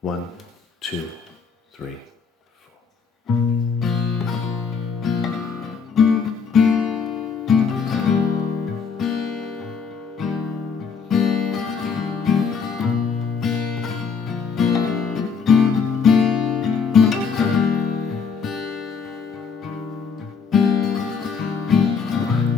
One, two, three, four.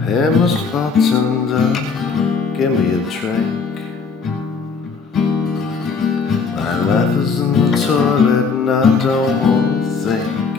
Hey, Mr. Bartender, uh, give me a drink. Is in the toilet and I don't want to think.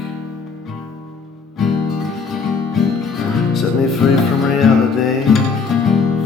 Set me free from reality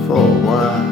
for a while.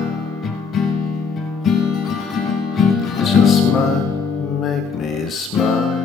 Just might make me smile,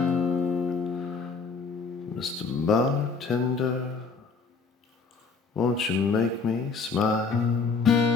Mr. Bartender. Won't you make me smile?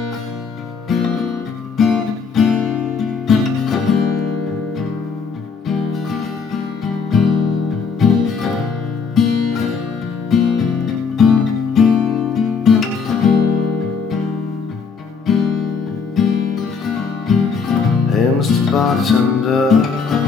Mr. Bartender,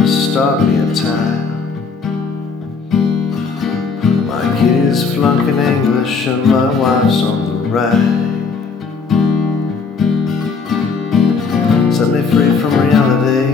start me a time. My kitty's flunking English and my wife's on the rag. Set me free from reality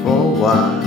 for a while.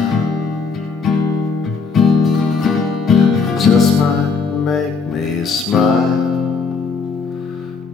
Just might make me smile,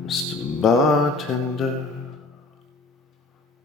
Mr. Bartender.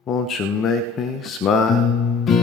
Won't you make me smile?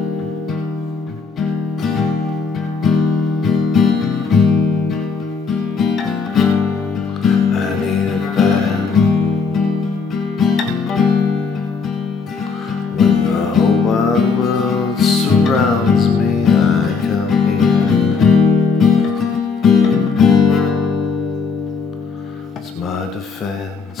My defense.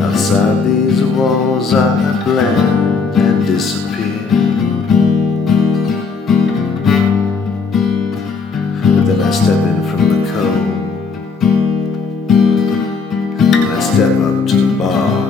Outside these walls, I blend and disappear. But then I step in from the cold. And I step up to the bar.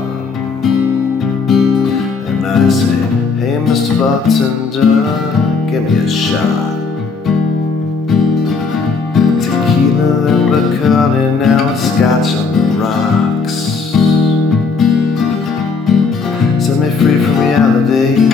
And I say, Hey, Mr. Bartender, give me a shot. Free from reality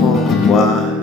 for a while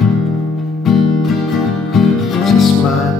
just might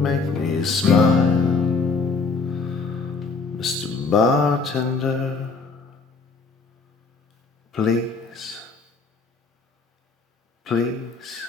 make me smile, Mr. Bartender. Please, please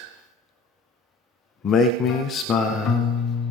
make me smile.